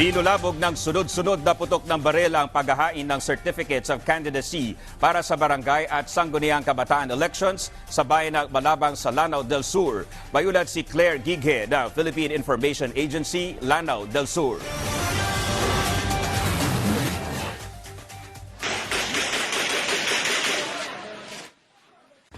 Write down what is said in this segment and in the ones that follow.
Binulabog ng sunod-sunod na putok ng baril ang paghahain ng Certificates of Candidacy para sa barangay at sangguniang kabataan elections sa bayan ng Malabang sa Lanao del Sur. Bayulat si Claire Gighe ng Philippine Information Agency, Lanao del Sur.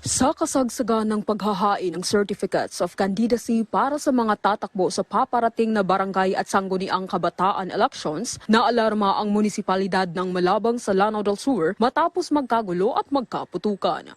Sa kasagsagan ng paghahain ng certificates of candidacy para sa mga tatakbo sa paparating na barangay at sangguniang kabataan elections, naalarma ang munisipalidad ng Malabang sa Lanao del Sur matapos magkagulo at magkaputukan.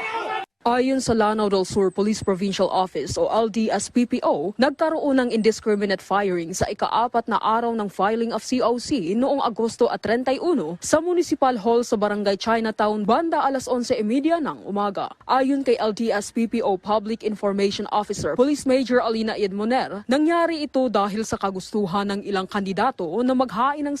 Ayon sa Lanao del Sur Police Provincial Office o LDSPPO, nagkaroon ng indiscriminate firing sa ikaapat na araw ng filing of COC noong Agosto at 31 sa Municipal Hall sa Barangay Chinatown banda alas 11.30 ng umaga. Ayon kay LDSPPO Public Information Officer Police Major Alina Edmoner, nangyari ito dahil sa kagustuhan ng ilang kandidato na maghain ng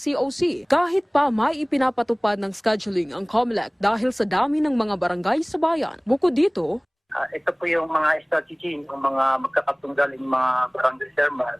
COC kahit pa may ipinapatupad ng scheduling ang COMELEC dahil sa dami ng mga barangay sa bayan. Bukod dito, Ah, ito po yung mga strategy ng mga magkakatunggaling mga barangay chairman.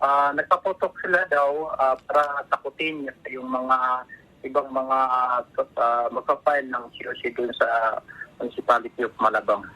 Ah, nagpaputok sila daw ah, para takutin yung mga ibang mga uh, magpa-file ng COC dun sa Municipality of Malabang.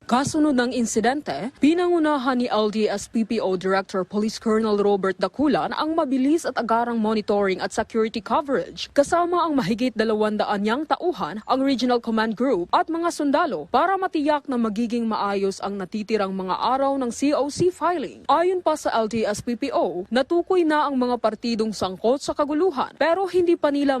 Kasunod ng insidente, pinangunahan ni LDSPPO Director Police Colonel Robert Daculan ang mabilis at agarang monitoring at security coverage kasama ang mahigit dalawang daan niyang tauhan, ang Regional Command Group at mga sundalo para matiyak na magiging maayos ang natitirang mga araw ng COC filing. Ayon pa sa LDSPPO, natukoy na ang mga partidong sangkot sa kaguluhan pero hindi pa nila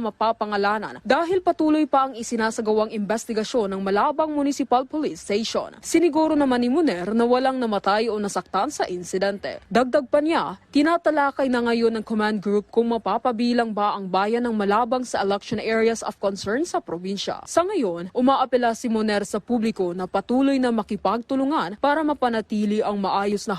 mapapangalanan dahil patuloy pa ang isinasagawang investigasyon ng Malabang Municipal Police Station. Siniguro naman ni Muner na walang namatay o nasaktan sa insidente. Dagdag pa niya, tinatalakay na ngayon ng command group kung mapapabilang ba ang bayan ng Malabang sa election areas of concern sa probinsya. Sa ngayon, umaapela si Muner sa publiko na patuloy na makipagtulungan para mapanatili ang maayos na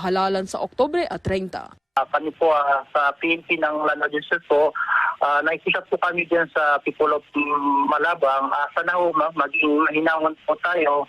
halalan sa Oktobre at 30. Uh, kami po ah, sa PNP ng Lanao del po, uh, nakikiusap po kami dyan sa people of mm, Malabang. Uh, sana ho, ma- maging mahinawan po tayo.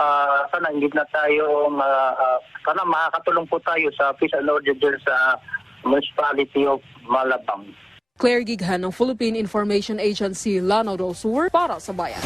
Ah, sana hindi na tayo, ma- ah, sana makakatulong po tayo sa peace and order sa Municipality of Malabang. Claire Gighan ng Philippine Information Agency Lanao del Sur para sa bayan.